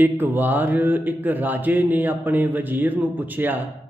ਇੱਕ ਵਾਰ ਇੱਕ ਰਾਜੇ ਨੇ ਆਪਣੇ ਵਜ਼ੀਰ ਨੂੰ ਪੁੱਛਿਆ,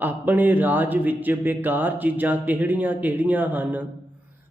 ਆਪਣੇ ਰਾਜ ਵਿੱਚ ਬੇਕਾਰ ਚੀਜ਼ਾਂ ਕਿਹੜੀਆਂ-ਕਿਹੜੀਆਂ ਹਨ?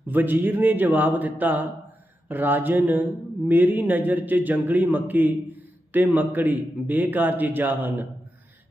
ਵਜ਼ੀਰ ਨੇ ਜਵਾਬ ਦਿੱਤਾ, ਰਾਜਨ, ਮੇਰੀ ਨਜ਼ਰ 'ਚ ਜੰਗਲੀ ਮੱਖੀ ਤੇ ਮੱਕੜੀ ਬੇਕਾਰ ਚੀਜ਼ਾਂ ਹਨ।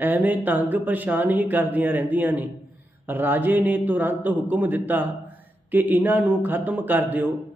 ਐਵੇਂ ਤੰਗ ਪਰੇਸ਼ਾਨ ਹੀ ਕਰਦੀਆਂ ਰਹਿੰਦੀਆਂ ਨੇ। ਰਾਜੇ ਨੇ ਤੁਰੰਤ ਹੁਕਮ ਦਿੱਤਾ ਕਿ ਇਹਨਾਂ ਨੂੰ ਖਤਮ ਕਰ ਦਿਓ।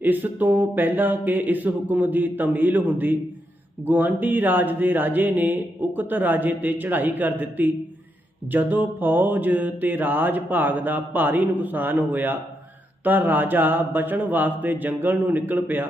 ਇਸ ਤੋਂ ਪਹਿਲਾਂ ਕਿ ਇਸ ਹੁਕਮ ਦੀ ਤਮੀਲ ਹੁੰਦੀ ਗੁਆਂਢੀ ਰਾਜ ਦੇ ਰਾਜੇ ਨੇ ਉਕਤ ਰਾਜੇ ਤੇ ਚੜ੍ਹਾਈ ਕਰ ਦਿੱਤੀ। ਜਦੋਂ ਫੌਜ ਤੇ ਰਾਜ ਭਾਗ ਦਾ ਭਾਰੀ ਨੁਕਸਾਨ ਹੋਇਆ, ਤਾਂ ਰਾਜਾ ਬਚਣ ਵਾਸਤੇ ਜੰਗਲ ਨੂੰ ਨਿਕਲ ਪਿਆ।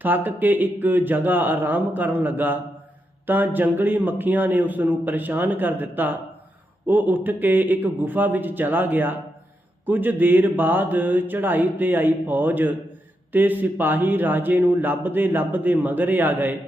ਥੱਕ ਕੇ ਇੱਕ ਜਗ੍ਹਾ ਆਰਾਮ ਕਰਨ ਲੱਗਾ, ਤਾਂ ਜੰਗਲੀ ਮੱਖੀਆਂ ਨੇ ਉਸ ਨੂੰ ਪਰੇਸ਼ਾਨ ਕਰ ਦਿੱਤਾ। ਉਹ ਉੱਠ ਕੇ ਇੱਕ ਗੁਫਾ ਵਿੱਚ ਚਲਾ ਗਿਆ। ਕੁਝ ਦੇਰ ਬਾਅਦ ਚੜ੍ਹਾਈ ਤੇ ਆਈ ਫੌਜ ਤੇ ਸਿਪਾਹੀ ਰਾਜੇ ਨੂੰ ਲੱਭਦੇ ਲੱਭਦੇ ਮਗਰੇ ਆ ਗਏ।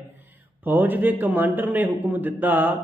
ਫੌਜ ਦੇ ਕਮਾਂਡਰ ਨੇ ਹੁਕਮ ਦਿੱਤਾ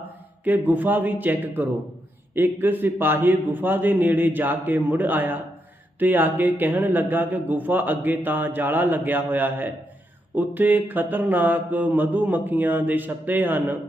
ਕਿ ਗੁਫਾ ਵੀ ਚੈੱਕ ਕਰੋ। ਇੱਕ ਸਿਪਾਹੀ ਗੁਫਾ ਦੇ ਨੇੜੇ ਜਾ ਕੇ ਮੁੜ ਆਇਆ ਤੇ ਆ ਕੇ ਕਹਿਣ ਲੱਗਾ ਕਿ ਗੁਫਾ ਅੱਗੇ ਤਾਂ ਜਾਲਾ ਲੱਗਿਆ ਹੋਇਆ ਹੈ। ਉੱਥੇ ਖਤਰਨਾਕ ਮਧੂ ਮੱਖੀਆਂ ਦੇ ਛੱਤੇ ਹਨ।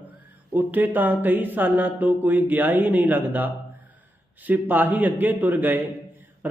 ਉੱਥੇ ਤਾਂ ਕਈ ਸਾਲਾਂ ਤੋਂ ਕੋਈ ਗਿਆ ਹੀ ਨਹੀਂ ਲੱਗਦਾ। ਸਿਪਾਹੀ ਅੱਗੇ ਤੁਰ ਗਏ।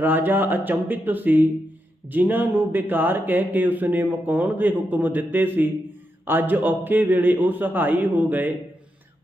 ਰਾਜਾ ਅਚੰਭਿਤ ਸੀ। ਜਿਨ੍ਹਾਂ ਨੂੰ ਬੇਕਾਰ ਕਹਿ ਕੇ ਉਸਨੇ ਮਕਾਉਣ ਦੇ ਹੁਕਮ ਦਿੱਤੇ ਸੀ ਅੱਜ ਔਖੇ ਵੇਲੇ ਉਹ ਸਹਾਈ ਹੋ ਗਏ।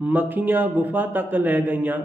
ਮੱਖੀਆਂ ਗੁਫਾ ਤੱਕ ਲੈ ਗਈਆਂ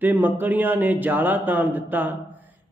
ਤੇ ਮੱਕੜੀਆਂ ਨੇ ਜਾਲਾ ਤਾਣ ਦਿੱਤਾ।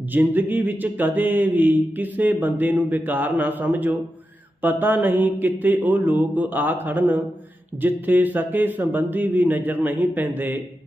ਜ਼ਿੰਦਗੀ ਵਿੱਚ ਕਦੇ ਵੀ ਕਿਸੇ ਬੰਦੇ ਨੂੰ ਬੇਕਾਰ ਨਾ ਸਮਝੋ। ਪਤਾ ਨਹੀਂ ਕਿੱਥੇ ਉਹ ਲੋਕ ਆ ਖੜਨ, ਜਿੱਥੇ ਸਕੇ ਸੰਬੰਧੀ ਵੀ ਨਜ਼ਰ ਨਹੀਂ ਪੈਂਦੇ।